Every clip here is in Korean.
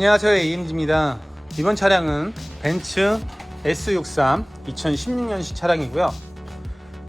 안녕하세요 에임즈입니다. 이번 차량은 벤츠 S63 2016년식 차량이고요.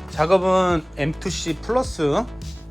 작업은 M2C 플러스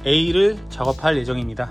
A를 작업할 예정입니다.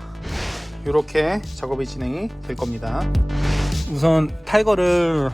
이렇게 작업이 진행이 될 겁니다. 우선 타이거를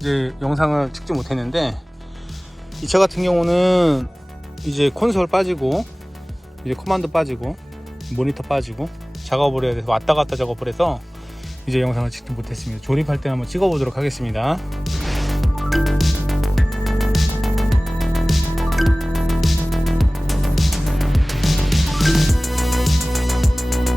이제 영상을 찍지 못했는데 이 차 같은 경우는 이제 콘솔 빠지고 이제 커만드 빠지고 모니터 빠지고 작업을 해야 돼서 왔다 갔다 작업을 해서 이제 영상을 찍지 못했습니다. 조립할 때 한번 찍어보도록 하겠습니다.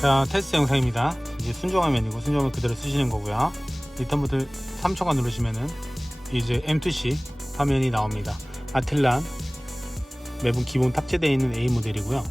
자, 테스트 영상입니다. 이제 순정화면이고 순정화면 그대로 쓰시는 거고요. 리턴 버튼 3초간 누르시면은 이제 M2C 화면이 나옵니다. 아틀란 매분 기본 탑재되어 있는 A 모델이고요.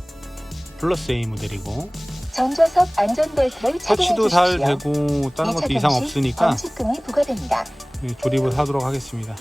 플러스 A 모델이고 전좌석 안전벨트를 터치도 잘 착용해 되고 다른 것도. 이상 시 없으니까 범칙금이 부과됩니다. 예, 조립을 하도록 하겠습니다.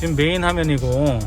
지금 메인 화면이고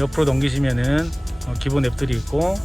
옆으로 넘기시면은 어, 기본 앱들이 있고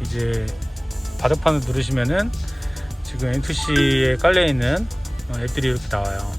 이제 바닥판을 누르시면은 지금 M2C에 깔려 있는 어, 앱들이 이렇게 나와요.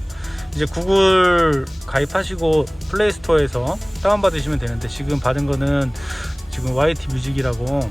이제 구글 가입하시고 플레이스토어에서 다운 받으시면 되는데 지금 받은 거는 지금 YT 뮤직이라고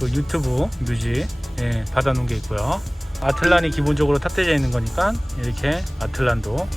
그 유튜브 뮤직 예, 받아놓은 게 있고요. 아틀란이 기본적으로 탑재되어 있는 거니까 이렇게 아틀란도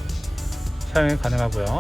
사용이 가능하고요.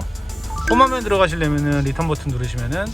홈 화면 들어가시려면은 리턴 버튼 누르시면은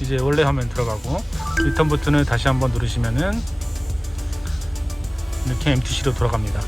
이제 원래 화면 들어가고 리턴 버튼을 다시 한번 누르시면은 이렇게 MTC로 돌아갑니다.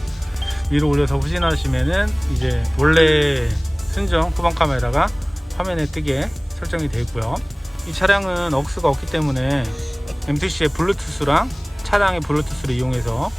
위로 올려서 후진하시면은 이제 원래 순정 후방 카메라가 화면에 뜨게 설정이 되어 있고요. 이 차량은 억스가 없기 때문에 MTC의 블루투스랑 차량의 블루투스를 이용해서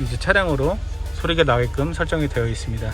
이제 차량으로 소리가 나게끔 설정이 되어 있습니다.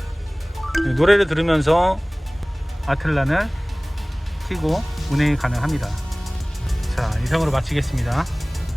노래를 들으면서 아틀란을 켜고 운행이 가능합니다. 자, 이상으로 마치겠습니다.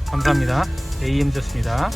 감사합니다. AM졌습니다.